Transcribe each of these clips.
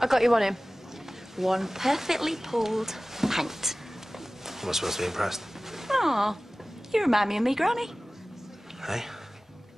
I got you on him. One perfectly pulled pint. Am I supposed to be impressed? Oh, you remind me of me granny. Hey?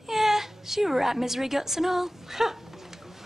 Yeah, she were at misery guts and all.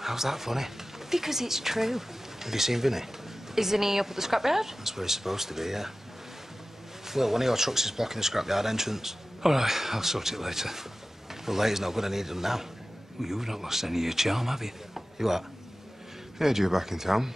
How's that funny? Because it's true. Have you seen Vinny? Isn't he up at the scrapyard? That's where he's supposed to be, yeah. Well, one of your trucks is blocking the scrapyard entrance. All right, I'll sort it later. Well, later's no good, I need them now. Well, you've not lost any of your charm, have you? You what? Heard you were back in town.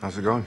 How's it going?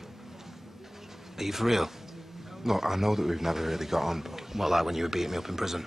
Are you for real? Look, I know that we've never really got on, but... Well, like when you were beating me up in prison.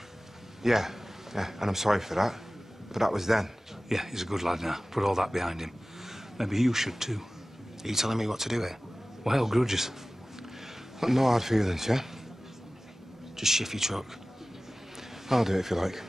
Yeah, yeah, and I'm sorry for that. But that was then. Yeah, he's a good lad now. Put all that behind him. Maybe you should too. Are you telling me what to do here? Wild grudges. Look, no hard feelings, yeah? Just shift your truck. I'll do it if you like.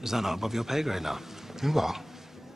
Is that not above your pay grade now? You what?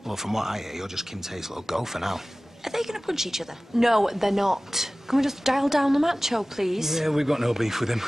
Well, from what I hear, you're just Kim Tate's little gopher now. Are they going to punch each other? No, they're not. Can we just dial down the macho, please? Yeah, we've got no beef with him.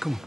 Come on.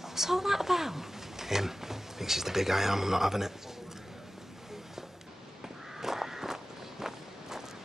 What's all that about? Him. Thinks he's the big I am, I'm not having it.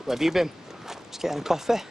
Where have you been? Just getting a coffee.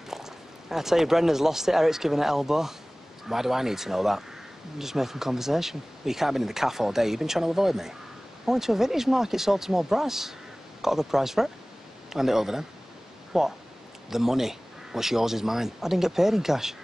I tell you, Brenda's lost it. Eric's giving it elbow. Why do I need to know that? I'm just making conversation. Well, you can't have been in the cafe all day. You've been trying to avoid me. I went to a vintage market, sold some more brass. Got a good price for it. Hand it over then. What? The money. What's yours is mine. I didn't get paid in cash.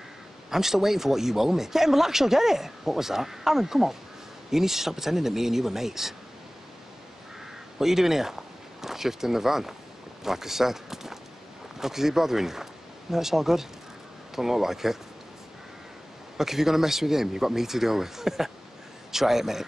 I'm still waiting for what you owe me. Get him, relax, you'll get it. What was that? Aaron, come on. You need to stop pretending that me and you were mates. What are you doing here? Shifting the van, like I said. Look, is he bothering you? No, it's all good. Don't look like it. Look, if you're going to mess with him, you've got me to deal with. Try it, mate.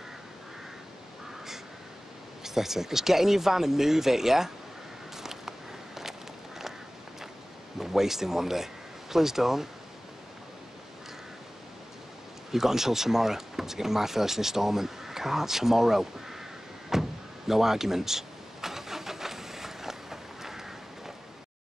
Pathetic. Just get in your van and move it, yeah? We're wasting one day. Please don't. You've got until tomorrow to give me my first instalment. Can't. Tomorrow. No arguments.